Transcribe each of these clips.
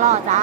หล่อจ้า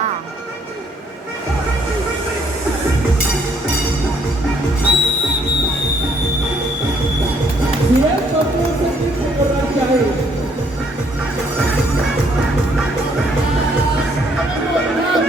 เสียงตบมือสักนิดเป็นกำลังใจ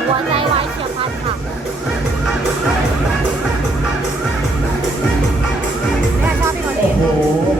หัวใจไว้เฉียบพลันค่ะเนี่ยชอบพี่คนนี้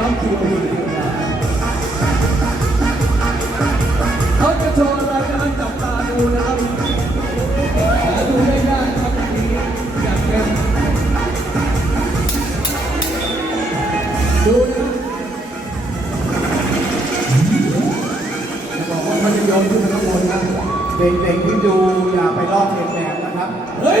เฮ้ย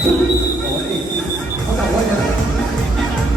โอ้ยเขาบอกว่าจะ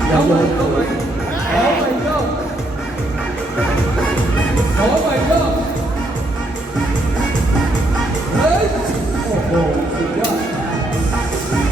เอาไปเอาไปเอาไปก็เอาไปก็เฮ้ย โอ้โห สุดยอด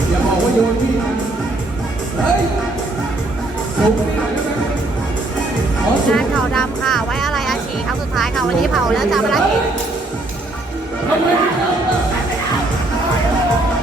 อย่าบอกว่าโยนที่นะ เฮ้ยสูงนี่หน่อยได้ไหมขอสูงางนเผาดำค่ะ ไว้อะไรอาชีครั้งสุดท้ายค่ะ วันนี้เผาแล้วจำภารกิจ ทำไมไม่เอา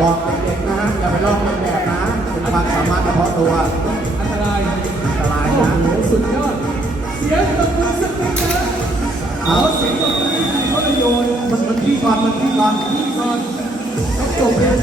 บอกเด็กๆนะฮะอย่าไปลอกเลียนแบบนะเป็นความสามารถเฉพาะตัวอันตรายอันตรายโอ้นะโหสุดยอด เสียงตบมือสักนิดนะเอาเสียงตบมือให้ทีมเขาโยนมันมันที่ก่อนมันที่ก่อนนี่ก่อนต้องจบเลย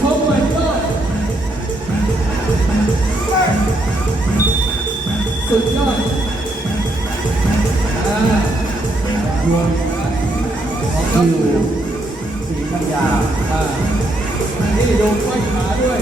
ชมไปก็สุดยอดอ่ารวมนะของเขาอยู่ สีปัญญาอ่านี่ดูไขว้ขาด้วย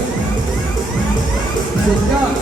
สุดยอด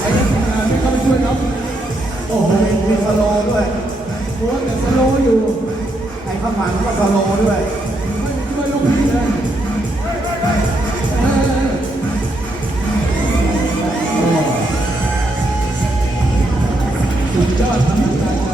ไอ้นักทำงานที่เข้าไปช่วยครับโอ้โหมีสโลด้วยหัวแต่สโลอยู่ ไอ้ข้างหลังก็สโลด้วย ไม่ช่วยลูกพี่เลยสุดยอดทำงาน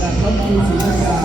จากลบบุรีศรีราชา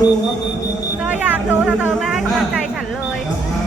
ดูครับเธออยากดูแต่เธอไม่ให้กำลังใจฉันเลย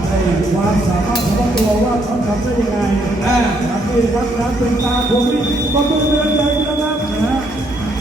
ให้ความสามารถเฉพาะตัวว่าเขาทำได้ยังไงอ่าครับนี่ครับนะเป็นตาผมนี่ประมือเรือนใจนะครับนะฮะ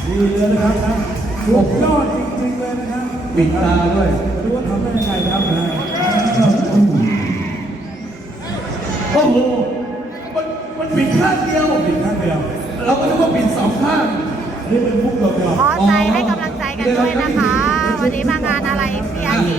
ดีเลยนะครับนะสุดยอดจริงๆเลยนะครับปิดตาด้วยดูว่าทำได้ยังไงครับนะโอ้โหมันมันปิดข้างเดียวปิดข้างเดียว เราก็นึกว่าปิดสองข้างอันนี้เป็นมุกเดียวขอใจให้กำลังใจ กันด้วยนะคะ วันนี้มางานอะไรพี่อาชี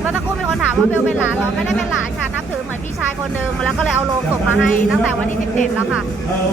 เมื่อตะกครู่มีคนถามว่าเบลเป็นหลานเหรอไม่ได้เป็นหลานค่ะนับถือเหมือนพี่ชายคนนึงแล้วก็เลยเอาโลงส่งมาให้ตั้งแต่วันที่17แล้วค่ะ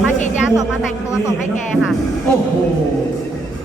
มาฉีดยาส่งมาแต่งตัวส่งให้แกค่ะโอ้โห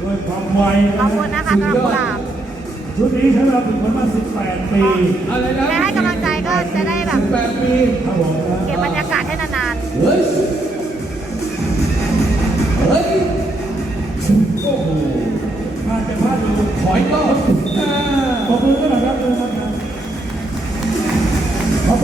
ด้วยความไวขอบคุณนะคะสำหรับกุหลาบชุดนี้ใช้เวลาถึงประมาณ18 ปี อะไรนะได้ให้กำลังใจก็จะได้แบบแปดปีครับผม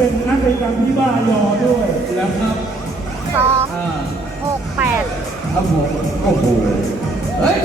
เขาเป็นนักเรียนกรรมที่บ้ายอด้วยแล้วครับๆสองอ่าหกแปดครับผมโอ้โหเฮ้ย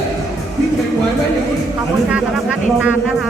พี่เก่งไหวไหมอย่างนี้ขอบคุณค่ะสำหรับการติดตามนะคะ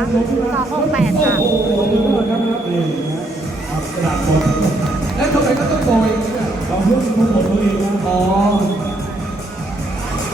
สองหกแปดค่ะ โอ้โหขอบคุณมากครับนี่นะครับกระดาษหมดแล้วทำไมก็ต้องโกยอย่างนี้อะเราเพิ่งพูดหมดตัวเองนะอ๋อ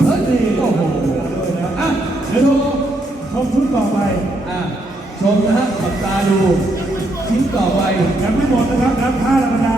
เฮ้ยโอ้โหอะเดี๋ยวดูชมชุดต่อไปอะชมนะฮะขับตาดู ชิ้นต่อไปยังไม่หมดนะครับน้ำท่าธรรมดา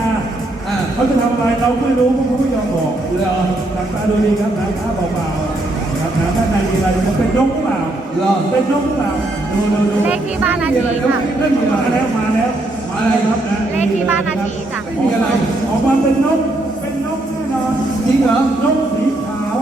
อะเขาจะทำอะไรเราไม่รู้เพราะเขาไม่ยอมบอกเหรอจับตาดูดีครับน้ำท่าเบาๆนะครับน้ำด้านในมีอะไรมันเป็นนกหรือเปล่าเหรอเป็นนกหรือเปล่าดูดูดูเลขที่บ้านอามีอะไรชีก็ค่ะไม่มีอะมาไรแล้วมาแล้วมาแล้วครับนะเลขที่บ้านอาชีจ้ะไม่มีอะไรออกมาเป็นนกเป็นนกแน่นอนจริงเหรอนกสีขาว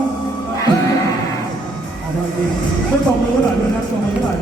เอามาจริงไม่ตกมือเท่าไหร่ด้วยนะตกมือเท่าไหร่นะไ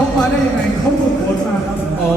นะนกมาได้ยังไงเขาฝึกฝนมาครับอ๋อ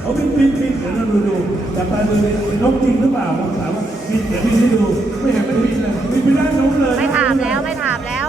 เขาบินบินบินเดี๋ยวเราดูดูจับตาดูเลยนกจริงหรือเปล่าผมถามว่าบินเดี๋ยวพี่ให้ดูไม่เห็นมันบินเลยบินไปด้านนู้นเลยไม่ถามแล้วไม่ถามแล้ว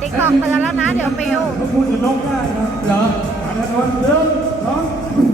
ติ๊กตอกเตือนแล้วนะ เดี๋ยวปิวเขาพูดกับนกได้ครับเหรอไปแล้วครับเริ่มน้อง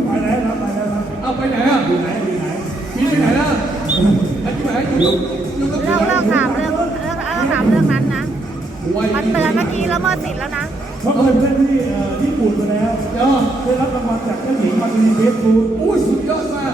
ไปแล้วครับไปแล้วครับเอาไปไหนอะอยู่ไหนอยู่ไหนบินไปไหนล่ะไอ้ที่ไหนอยู่อยู่กับเลิกเลิกถามเรื่องเลิกเลิกถามเรื่องนั้นนะไว มันเตือนเมื่อกี้แล้วเมื่อสิทธิ์แล้วนะเขาเคยไปเล่นที่เอ่อญี่ปุ่นมาแล้วเนาะได้รับรางวัลจากเจ้าหญิงมารีเบสฟูดอุ้ยสุดยอดมาก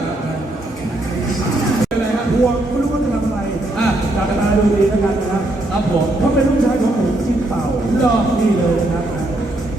อะไรฮะพวงไม่รู้ว่าจะทำอะไรอะจับตาดูดีแล้วกันนะครับครับผมเขาเป็นลูกชายของผมจิ้มเป่าเหรอนี่เลยนะครับ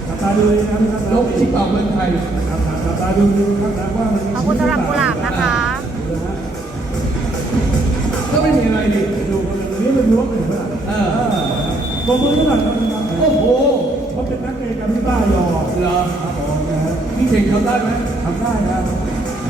จับตาดูดีนะครับลบที่เป่าเมืองไทยครับจับตาดูดีครับนะว่ามันมีขอบคุณสำหรับกุหลาบ ตัวมือเท่าไหร่ครับโอ้โหเขาเป็นนักเตะกับพี่ต้ายอเหรอครับผมนะฮะพี่เก่งทำได้ไหมทำได้นะ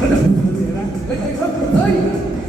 ระดับเสียนะเฮ้ยเฮ้ยครับเฮ้ย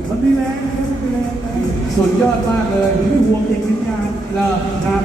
มันมีแรงนะมันมีแรงนะสุดยอดมากเลยไม่ห่วงเด็กวิญญาณเหรอครับ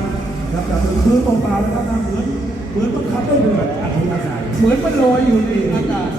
ครับแต่พื้นเปล่าๆนะครับนะเหมือนเหมือนต้องขับได้เรืออัธยาศัยเหมือนมันลอยอยู่ในอากาศ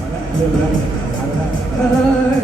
มาแล้วเรือแล้วมาแล้วเฮ้ยเฮ้ยเฮ้ย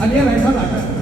อันนี้อะไรข้างหลังอะครับ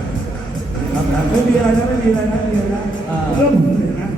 นะไม่มีอะไรนะไม่มีอะไรนะไม่มีอะไรนะอ่าเริ่มเลยนะ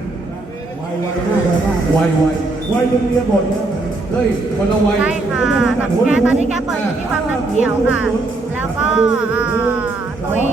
ไวไวมากไวมากไวไวไวจนเมียบ่นแล้วเฮ้ยคนละไวใช่ค่ะแต่แกตอนนี้แกเปิดอยู่ที่วังน้ำเขียวค่ะ แล้วก็อ่าลุย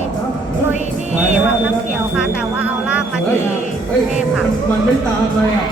ลุยที่วังน้ำเขียวค่ะ แต่ว่าเอาลากมาเฮ้ยที่กเฮ้รุยงเทพค่ะมันไม่ตามเลยอะ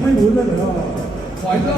ไม่หมุนเลยเหรอถอยก็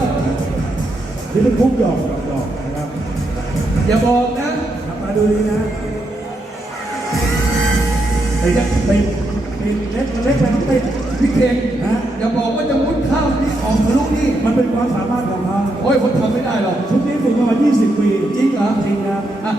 นี่เป็นคุกหยอกหยอกหยอกนะครับอย่าบอกนะขับมาดูดีนะ ติดติดติดเล็กเล็กไปต้องติดพี่เก่งนะอย่าบอกว่าจะมุดข้ามนี่ออกทะลุนี่มันเป็นความสามารถของเขาโอ้ยผมทำไม่ได้หรอกชุดนี้ฝึกมา 20 ปีจริงเหรอจริงครับอะ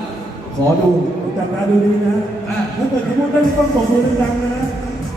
ขอดูจับตาดูดีนะอะถ้าเกิดสมมติได้ต้องตบมือดังๆนะ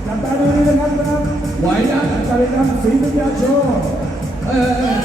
จับตาดูดีนะครับนะครับไหวนะจับตาเลยครับสีสัญญาโชว์เอ้ยเอ้ย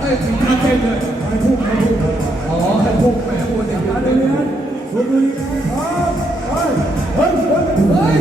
เอ้ยถึงท่าเต้นเลยไปพุ่งไปพุ่งอ๋อให้พวกแหมวัวเด็กตาเต้ดูนดีนะฝึกดูดีนะพร้อมไป เฮ้ยเฮ้ยเฮ้ย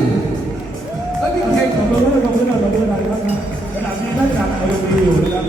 แล้วนี่ใครของเราเล่นเราเล่นเราเล่นอะไรครันนะดับนี้ราดับเรามีอยู่นะครับ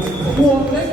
วกเล็ก